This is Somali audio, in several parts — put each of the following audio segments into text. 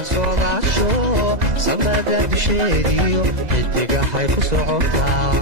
somalilan soodaasho samada dusheediyo xidigahay ku socotaa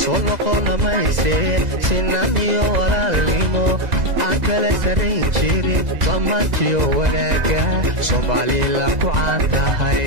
soo noqona mayse sinan iyo walaalnimo aan kala sarayn jirin dhammaantiyo wanaaga somalilan ku caan tahay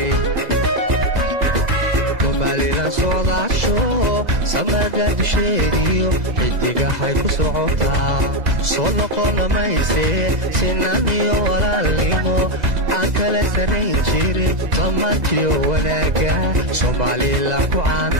somalilan soodaasho samada dusheediyo xidigahay ku socotaa soo noqona mayse sinan iyo walaalnimo aan kala sarayn jirin dhammaantiyo wanaaga somalilan ku caan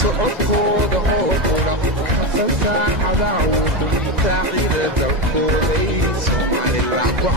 socodkooda oo qura xasantaan cadaawd daacida dawkooday somalilan ku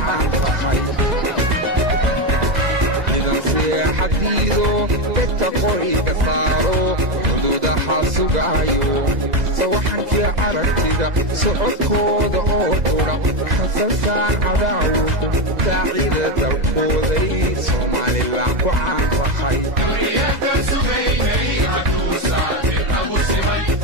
caanfahay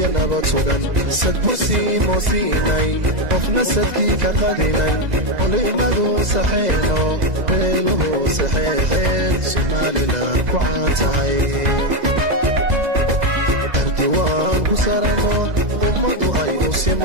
يلعب صدن سد بوسي موسيني وفنا سدكي كخليني وليبادو سحيلو ويلو سحيحين سمالي لك وعاتعين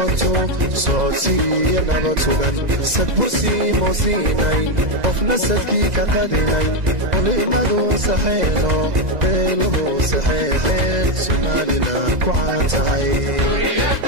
تو سازی أنا و تو من سپوسی موزی نی افن سدی کتدی نی ولی منو بينو بینو سحیحی سنالنا قعات عین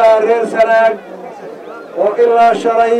dadweynaha reer sanaag oo ilaa shalay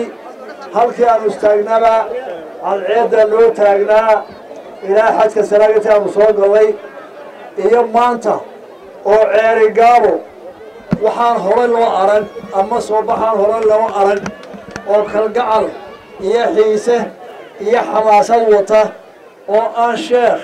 halkii aanu istaagnaba cadceedda noo taagnaa ilaa xadka sanaaginta aanu soo galay iyo maanta oo ceeri gaabo waxaan horay loo arag ama soo baxaan horay loo arag oo kalgacal iyo xiise iyo xamaasad wata oo aan sheekh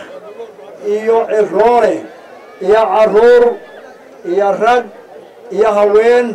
iyo ciroole iyo carruur iyo rag iyo haween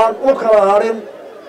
aan u kala hadhin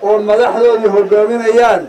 oo madaxdoodii hoggaaminayaan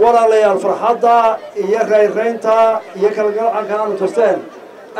walaalayaal farxadda iyo rayraynta iyo kalgalcanka aanu tusteen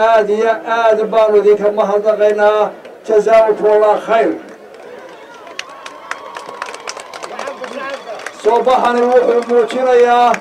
aad iyo aad baanu idinka mahadnaqaynaa. Jazaakum allah khayr. Soo baxani wuxuu muujinayaa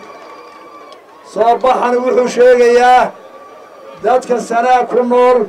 soo baxani wuxuu sheegayaa dadka sanaa ku nool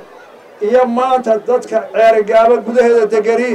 iyo maanta dadka ceerigaabo gudaheeda degani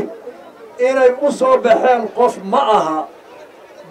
inay u soo baxeen qof ma aha.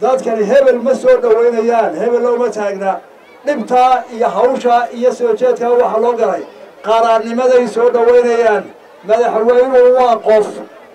Dadkani hebel ma soo dhowaynayaan hebel looma taagna. Dhibtaa iyo hawshaa iyo soo jeedkaa waxaa loo galay. Qaraarnimaday soo dhowaynayaan madaxweynuhu waa qof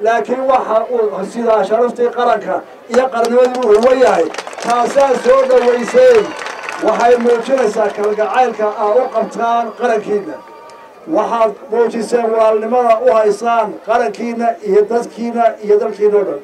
laakiin waxa uu sidaa sharaftii qaranka iyo qarnimadii uu huwa yahay taasaa soo dhowayseen waxay muujinaysaa kalgacaylka aa u qabtaan qarankiinna waxaad muujiseen walaalnimada u haysaan qarankiinna iyo dadkiinna iyo dalkiina o dhan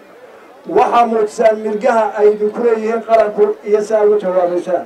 waxaa muujisaan milgaha ay idinku leeyihiin qaranku iyo si aad ugu jawaabaysaan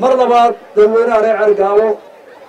mar labaad dadweynaha reer cergaabo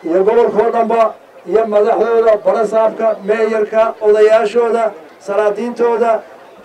iyo gobolkao dhanba iyo madaxdooda barasaabka meeyarka odayaashooda salaadiintooda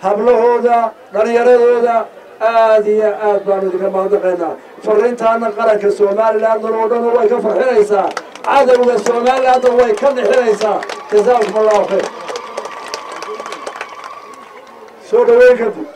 hablahooda dhallinyaradooda aad iyo aad baanu idinka mahadnaqaynaa. Fariintaana qaranka somalilandna oo dhan way ka farxinaysaa cadowga somalilandna way. Ka nixinaysaa jazaakum allahu khayr soo dhaweyn kadib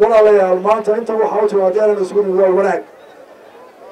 walaalayaal maanta inta waxaa u timaada inaan isugu nimi waa wanaag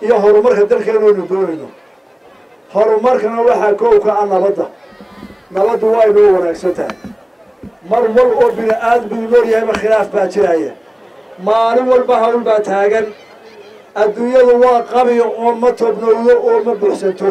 iyo horumarka dalkeenu aynu doonayno. Horumarkana waxaa kow ka ah nabadda. Nabaddu waa inoo wanaagsan tahay mar wal oo bini aadmigu nooryahayba khilaaf baa jiraya maalin walba hawl baa taagan adduunyadu waa qabiyo oo ma tobnowdo oo ma buuxsanto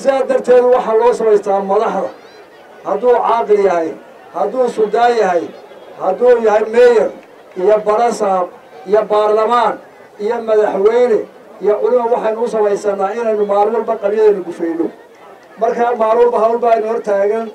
sidaa darteed waxaa loo samaystaa madaxda. Hadduu caaqil yahay hadduu suldaan yahay hadduu yahay meeyer iyo barasaab iyo baarlamaan iyo madaxweyne iyo culima waxaynu u samaysanaa inaynu maalin walba qabyadaynu gufayno. Markaa maalin walba hawl baa inu hortaagan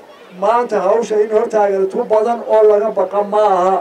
maanta hawsha in hortaagan tu badan oo laga baqa ma aha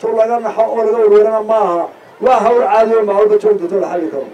tu laga naxo oo laga werwerana ma aha waa hawl caadi oo maalba joogdato la xalli karo.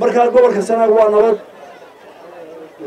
Markaa gobolka sanaag waa nabad.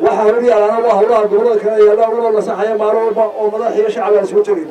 Waxa hor yaalaana waa hawlaha gobollada kale yaalla hawlahoo la saxaya maalin walba oo madax iyo shacab aan soo tegin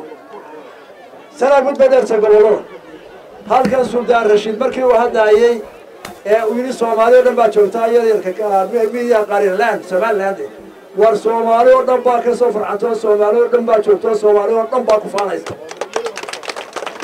sanaag mid badeerta gobollada. Halkan suldaan rashiid markii uu hadlaayey ee uu yidhi soomaali o dhan baa joogtaa yaryarka midiya qariland somaliland. War soomaali oo dhan baa ka soo farcanto soomaali oo dhan baa joogto soomaali oo dhan baa ku faanaysa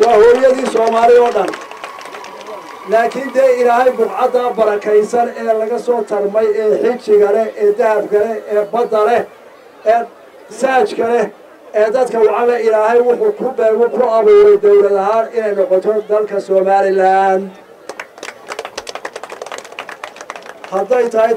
waa hooyadii soomaali oo dhan. Laakiin dee ilaahay buqcadda barakaysan ee laga soo tarmay ee xijiga leh ee dahabka leh ee badda leh ee saajka leh ee dadka wacale ilaahay wuxuu ku beegu ku abuuray dowlad ahaan inay noqoto dalka somalilan hadday tahay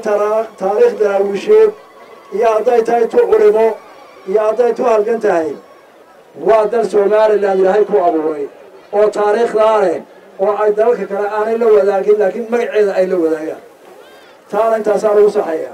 taariikh daraawisheed iyo hadday tahay tu culimo iyo hadday tu halgan tahay waa dal somalilan ilaahay ku abuuray oo taariikhdaa leh oo ay dalalka kale aanay la wadaagin laakiin magaceeda ay la wadaagaan taana intaasaa lagu saxaya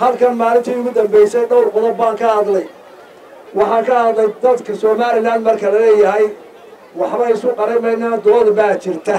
halkan maalintii ugu dambaysay dhowr qodob baan ka hadlay. Waxaan ka hadlay dadka somalilan marka la leeyahay waxba isu qarimaynaa dood baa jirta.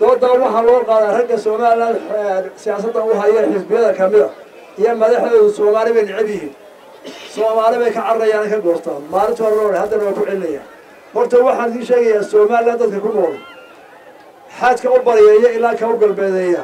Doodaa waxaa loo qaadaa ragga somalilan siyaasadda u haya xisbiyada kamida iyo madaxdoodu soomaali bay necab yihiin soomaali bay ka cararayaan ka goostaan maalinta hore loo haddana waa ku celinaya horta waxaan idiin sheegayaa somalilan dadka ku nool. Xaadka u baryeeya ilaa ka u galbeedeeya.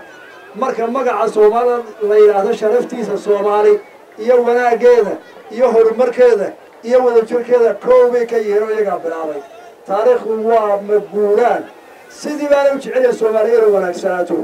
Marka magaca soomaalida la yidhaahdo sharaftiisa soomaali iyo wanaaggeeda iyo horumarkeeda iyo wadajirkeeda koow bay ka oo iyagaa bilaabay. Taariikhdu waa maguuraan sidii baana u jeceliya soomaaliya inay wanaagsanaato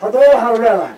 haddaba waxaanu leenahay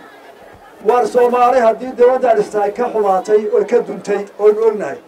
waar soomaali haddii dawladda dhistaay ka xumaatay oo ka duntay oynu ognahay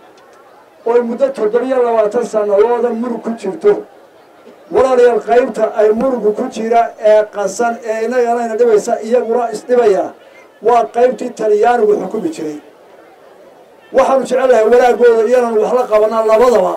oy muddo toddobiyo labaatan sanadooda murug ku jirto. Walaalayaal qaybta ay murugu ku jira ee qasan ee inaganayna dhibaysa iyaguna isdhibaya waa qaybtii talyaanigu xukumi jiray waxaanu jecelnahay wanaagooda iyanan wax la qabanaa labadaba.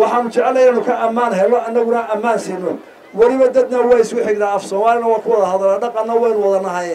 Waxaanu jecelnahay inanu ka ammaan helo annaguna ammaan siino. Weliba dadna waa isku xignaa af soomaalina waa ku wada hadalaa dhaqanna waynu wada nahay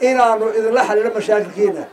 inaanu idinla xalilo mashaakilkiina.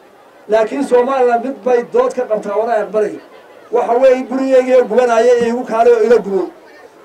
Laakiin somalilan mid bay dood ka qabtaa wana aqbalay waxa weeye gurigeygiiyo gubanaya iigu kaalay oo ila gubo.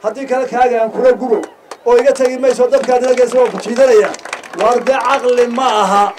Haddii kale kaagaan kula gubo oo iga tegi mayso dadkaad ila geysa waa ku jiidanaya waar dee caqli ma aha.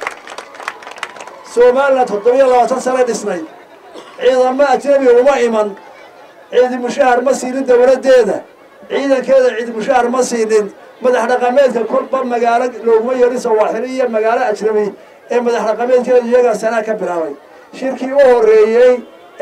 Somalilan toddobiyo labaatan sane dhisnay ciidamo ajnabi uma iman. Ciidi mushahar ma siinin dowladdeeda ciidankeeda ciidi mushahar ma siinin madax dhaqameedka kolba magaalo looguma yeerin sawaaxili iyo magaalo ajnabi ee madax dhaqameedkeedu iyagaa sanaa ka bilaabay. Shirkii u horreeyey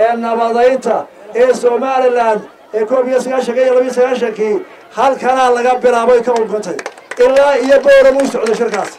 ee nabadaynta ee somalilan ee koob iyo sagaashanka iyo labiyo sagaashankii halkanaa laga bilaabay ka unkantay ilaa iyo booram u socday shirkaas.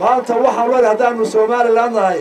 Maanta waxaan leedahay haddaanu somalilan nahay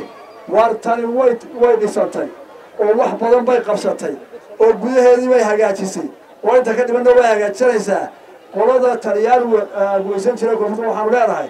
waar tani way way dhisantay oo wax badan bay qabsatay oo gudaheedii bay hagaajisay oo inta ka dhibanna way hagaajisanaysaa qolada taliyaan weysan jira koonfurta waxaanu leenahay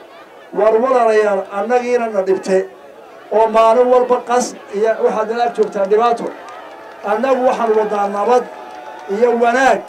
waar walaalayaal annagiina na dhibte oo maalin walba qas iyo waxaad nala ag joogtaan dhibaato. Annagu waxaanu wadaa nabad iyo wanaag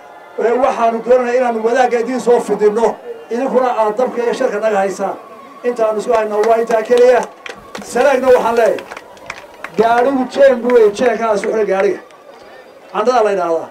ee waxaanu doonanaa inaanu wanaagga idiin soo fidinno. Idinkuna aad dabka iyo sharka naga haysaan intaanu isku hayno waa intaa keliya. Sanaagna waxaan leeyahay gaadhigu jeen bu wey jeenkaa isku xidha gaadhiga. Candhadaa la yidhaahdaa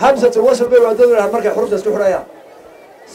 hamsatu wasal bay waadadu yidhaha markay xurufta isku xidhayaan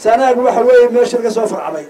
sanaag waxa weeye meel shir ka soo farcamay.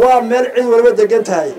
Waa meel cid waliba degan tahay.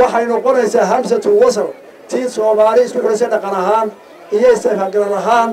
Waxay noqonaysaa hamsatu wasal tii soomaali isku xidhaysay dhaqan ahaan iyo istifaagalad ahaan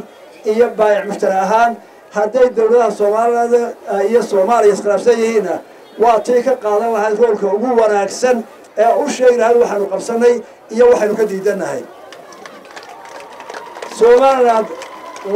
iyo baayac mushtari ahaan. Hadday dowladaha soomaalida iyo soomaaliya iskhilaafsan yihiinna waa tii ka qaadan lahayd roolka ugu wanaagsan ee u sheegi lahayd waxaynu qabsanay iyo waxaynu ka diidannahay. Somaliland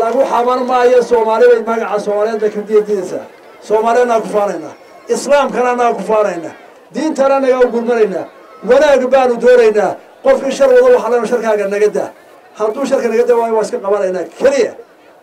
lagu xaban maayo soomaali bay magaca soomaaliyeed bay kadiyadiidaysaa soomaali annaga ku faanaynaa islaamkana ku faanaynaa diintana annaga u gurmanaynaa wanaag baanu doonaynaa qofkii shar wado waxaa lena sharkaaga naga daa. Hadduu sharka naga daa waayo waa iska qabanaynaa. Keliya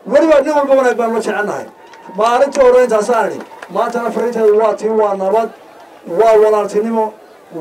weliba nin walba wanaag baanu la jecelnahay. Maalintii hore intaasaan idhi maantana fariinteedu waa tii waa nabad waa walaaltinimo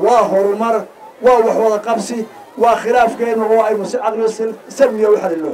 waa horumar waa wax wada qabsi waa khilaafkeena oo aynu si caqliyo salmiya u xalilo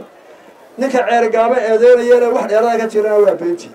ninka ceergaabo eedeynayana wax dheerada ka jirana waa beentii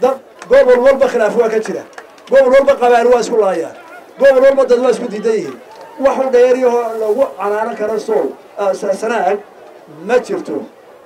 dad gobol walba khilaaf waa ka jira. Gobol walba qabaali waa isku laayaan gobol walba dad waa isku diidan yihiin. Waxu dheeriyahoo lagu canaanan karo sool sanaag ma jirto.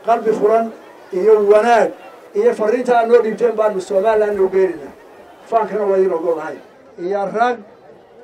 Qalbi furan iyo wanaag iyo fariinta aad noo dhiibteen baanu somalilan noo geenayna faankana waa idiin ogolnahay iyo rag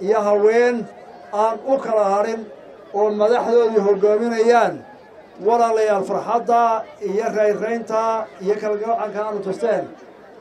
iyo haween aan u kala hadhin oo madaxdoodii hoggaaminayaan walaalayaal farxadda iyo rayraynta iyo kalgoocanka aanu tusteen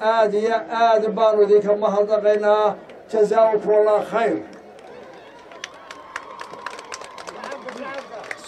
aad iyo aad baanu idinka mahadnaqaynaa. Jazaakum khayr.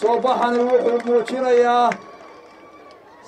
Soo baxani wuxuu muujinayaa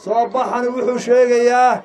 soo baxani wuxuu sheegayaa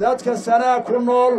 dadka sanaa ku nool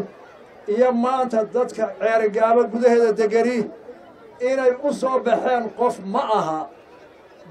iyo maanta dadka ceerigaabo gudaheeda degani inay u soo baxeen qof ma aha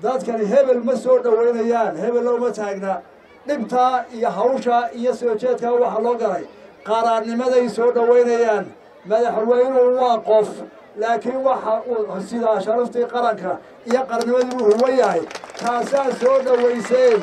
dadkani hebel ma soo dhowaynayaan hebel looma taagna. Dhibtaa iyo hawshaa iyo soo jeedkaa waxaa loo galay. Qaraarnimaday soo dhowaynayaan madaxweynuhu waa qof laakiin waxa uu sidaa sharaftii qaranka iyo qarnimadii uu huwan yahay taasaa soo dhowayseen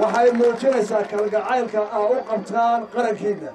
waxay muujinaysaa kalgacaylka aa u qabtaan qarankiinna.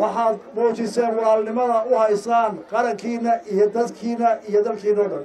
Waxaad muujiseen walaalnimada u haysaan qarankiinna iyo dadkiinna iyo dalkiina dhan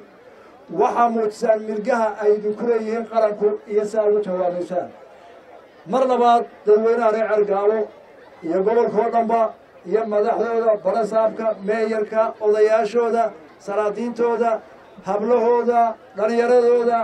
waxaa muujisaan mirgaha ay idinku leeyihiin qaranku iyo si aad ugu jawaabaysaan mar labaad dadweynaha reer cergaabo iyo gobolkao dhanba iyo madaxdooda barasaabka meeyarka odayaashooda salaadiintooda hablahooda dhallinyaradooda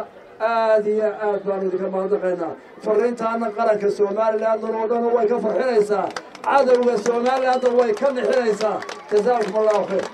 aad iyo aad baanu idinka mahadnaqaynaa. Fariintaana qaranka somalilandan oo dhan way ka farxinaysaa. Cadowga somalilandan way ka nixinaysaa jazaakum allahu khayr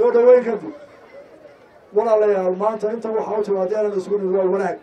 soo dhoweyn kadib walaalayaal maanta inta waxaa u timaada inaan isugu nid waa wanaag.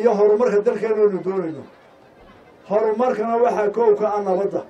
Iyo horumarka dalkeenaynu doonayno. Horumarkana waxaa koowka ah nabadda.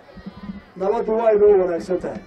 Nabaddu waa inoo wanaagsan tahay.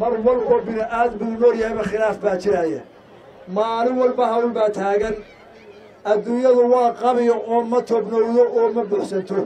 Mar wal oo bini aadmigu nool yahayba khilaaf baa jiraya maalin walba hawl baa taagan. Adduunyadu waa qabiyo oo ma tobnowdo oo ma buxsanto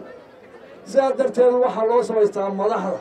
sidaa darteed waxaa loo samaystaa madaxda.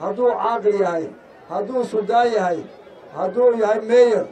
Hadduu caaqil yahay hadduu suldaan yahay hadduu yahay meeyar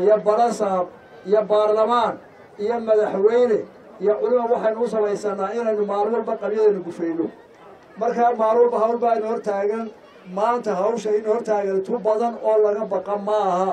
iyo barasaab iyo baarlamaan iyo madaxweyne iyo culima waxaynu u samaysanaa inaynu maalin walba qabyadaynu gufayno. Markaa maalin walba hawl baa ina hortaagan maanta hawsha ina hortaagan tu badan oo laga baqa ma aha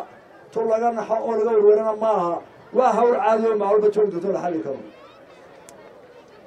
tu laga naxo oo laga werwerana ma aha waa hawl caadi oo maalin walba joogi doonto la xalli karo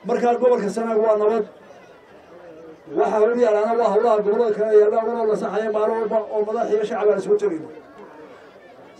markaa gobolka sanaag waa nabad. Waxa hawl yaalaana waa hawlaha gobollada kale yaalla waloo la saxaya maalin walba oo madax iyo shacab aan soo tegayno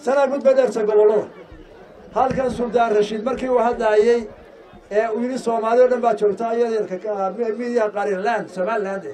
sanaag mid bay dheerta gobollada halkan suldaan rashiid markii uu hadlaayey ee uu yidhi soomaali o dhan baa joogta iyadeerka midiyaha qarinland somaliland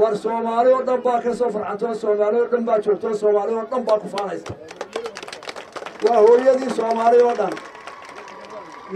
war soomaali oo dhan baa ka soo farcanto soomaali oo dhan baa joogto soomaali oo dhan baa ku faanaysa waa hooyadii soomaali oo dhan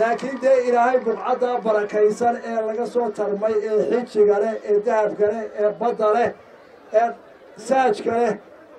laakiin dee ilaahay buqcadda barakaysan ee laga soo tarmay ee xijiga leh ee dahabka leh ee badda leh ee saajka leh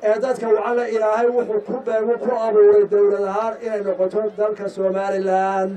ee dadka wacan leh ilaahay wuxuu ku beegu ku abuuray dowlad ahaan inay noqoto dalka somalilan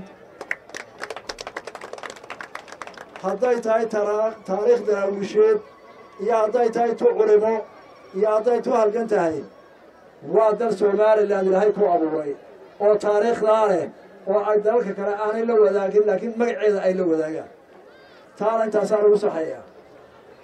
hadday tahay taariikh daraawisheed iyo hadday tahay tu culimo iyo hadday tu halgan tahay waa dal somalilan ilaahay ku abuuray oo taariikhdaa leh oo ay dalalka kale aanay la wadaagin laakiin magaceeda ay la wadaagaan. Taana intaasaa lagu saxeeyaa.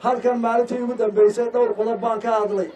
Halkan maalintii ugu dambaysay dhowr qodob baan ka hadlay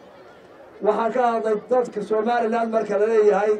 waxaan ka hadlay dadka somalilan marka la leeyahay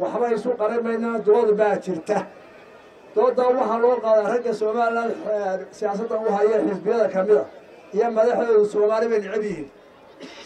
waxba isu qarimaynaa dood baa jirta. Doodaa waxaa loo qaadaa ragga somalilan siyaasadda u haya xisbiyada ka mida iyo madaxdoodu soomaali bay necab yihiin.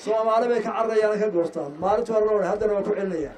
Soomaali bay ka cararayaana ka goostaan. Maalinta hore loo haddana waa ku celinaya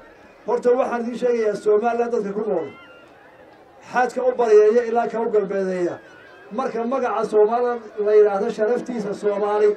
horta waxaan idiin sheegayaa somalilan dadka ku nool xaadka u baryeeya ilaa ka u galbeedeeya. Marka magaca soomaalida la yidhaahdo sharaftiisa soomaali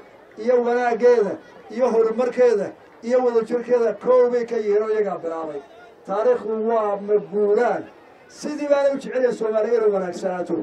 iyo wanaaggeeda iyo horumarkeeda iyo wadajirkeeda koow bay ka yihiin oo iyagaa bilaabay. Taariikhdu waa maguulaan. Sidii baana u jecelaya soomaaliya inay wanaagsanaato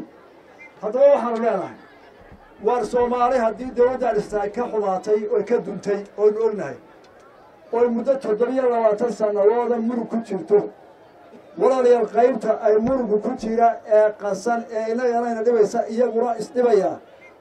haddaba waxaanu leenahay waar soomaali haddii dowladda dhistaay ka xumaatay oo ka duntay oynu ognahay oy muddo toddobiyo labaatan sannadooda murug ku jirto. Walaalayaal qaybta ay murugu ku jira ee qasan ee inaganayna dhibaysa iyaguna isdhibayaa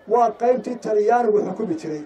waa qaybtii talyaanigu xukumi jiray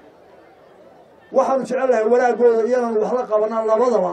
waxaanu jecelnahay wanaaggooda iyadan wax la qabanaa labadaba.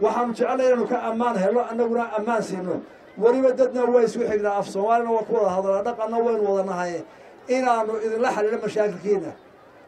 Waxaanu jecelnahay inaynu ka ammaan helno annaguna ammaan siino. Weliba dadna waa isku xignaa af soomaalina waa ku wada hadlaa dhaqanna waynu wada nahay. Inaanu idinla xalilo mashaakilkiina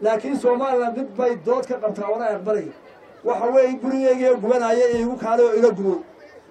laakiin somalilan mid bay dood ka qabtaa wana aqbalay. Waxa weeye gurigeygiiyo gubanaya iigu kaale oo ila gubo.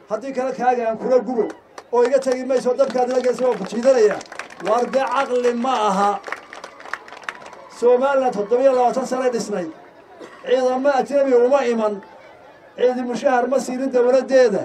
Haddii kale kaaga aan kula gubo oo iga tegi mayso dabkaad ila geysa waa ku jiidanaya waar dee caqli ma aha. Somalilan toddobiyo labaatan sanay dhisnay ciidamo ajnabi uma iman. Ciidi mushahar ma siinin dowladdeeda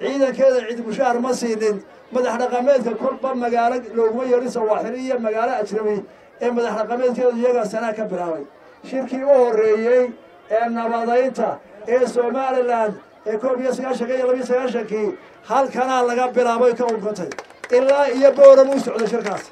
ciidankeeda ciidi mushahar ma siinin madax dhaqameedka kolba magaalo looguma yeedhin sawaaxili iyo magaalo ajnabi. Ee madax dhaqameedkeedu iyagaa sanaa ka bilaabay. Shirkii u horreeyey ee nabadaynta ee somalilan ee koob iyo sagaashanka iyo labiyo sagaashankii halkanaa laga bilaabay ka unkantay ilaa iyo booram u socday shirkaas.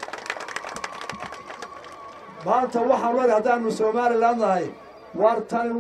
Maanta waxaan leedahay haddaanu somalilan nahay waar tani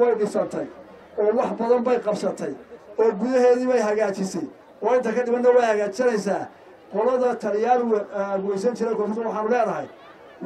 way dhisantay oo wax badan bay qabsatay oo gudaheedii bay hagaajisay oo inta ka dhibanna way hagaajisanaysaa qolada taliyaan weysan jira koonfurta waxaanu leenahay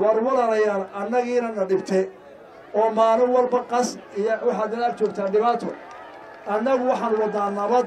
war walaalayaal annagiina na dhibte oo maalin walba qas iyo waxaad nala ag joogtaa dhibaato annagu waxaanu wadaa nabad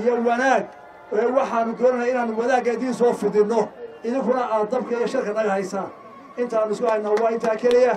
iyo wanaag ee waxaanu doonayna inaanu wanaagga idiin soo fidinno idinkuna aad dabka iyo sharka naga haysaan intaanu isku haynaa waa intaa keliya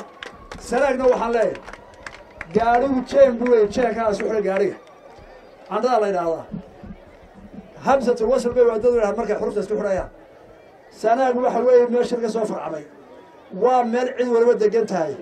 sanaagna waxaan leeyahay gaadhigu jeen buu leeyay jeenkaas wuxuu gaadhiga. Candadaa la yidhaahdaa. Hamsatul wasl bay waadadu yidhaha markay xurufta isku xidhayaan. Sanaag waxa weeye meel shir ka soo farcamay waa meel cid waliba degan tahay.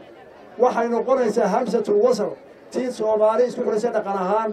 Waxay noqonaysaa hamsatul wasl tii soomaali isku xidhaysay dhaqan ahaan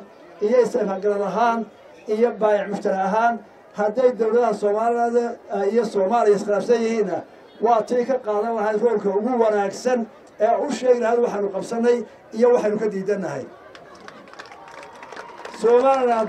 iyo istifaagarad ahaan iyo baayac mushtari ahaan. Hadday dowladaha soomaalida iyo soomaaliya iskhilaafsan yihiinna waa tii ka qaadan lahayd roolka ugu wanaagsan ee u lahayd waxaanu qabsannay iyo waxaynu ka diidannahay. Somaliland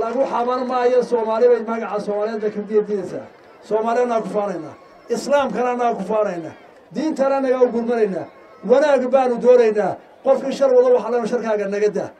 lagu xaban maayo soomaali bay magaca soomaaliyeed bay ka diidaysaa soomaali anaa ku faanaynaa islaamkana anaa ku faanaynaa diintana anagaa u gurmanaynaa wanaag baanu doonaynaa qofkii shar wado waxaa leena sharkaaga naga daa.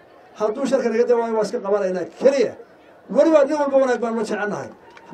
Hadduu sharka naga daa waayo waa iska qabanaynaa keliya weliba nin walba wanaag baanu la jecelnahay.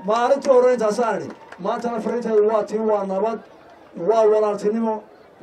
Maalintii hore intaasaan idhi maantana fariinteedu waa tii waa nabad waa walaaltinimo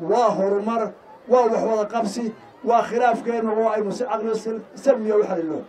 waa horumar waa wax wada qabsi waa khilaafkeenna oo aynu si caqli salmiya u xalilo.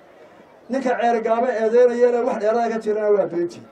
Ninka ceergaabo eedeynayana wax dheerada ka jirana waa beentii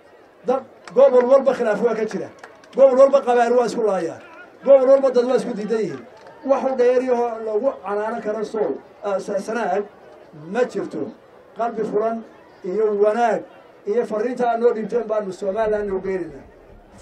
dad gobol walba khilaaf waa ka jira. Gobol walba qabaal waa isku laayaan gobol walba dad waa isku diidan yihiin waxu dheeriyahoo lagu canaanan karo sool sanaag ma jirto. Qalbi furan iyo wanaag iyo fariinta aad noo dhiibteen baanu somalilan noo geynayna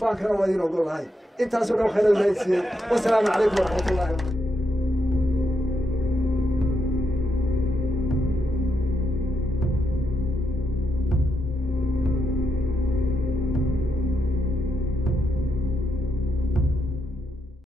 faankana waa idiin ogol lahay intaasoo dhan ilahay siiyey wasalaamu calaykum waraxmat ullahi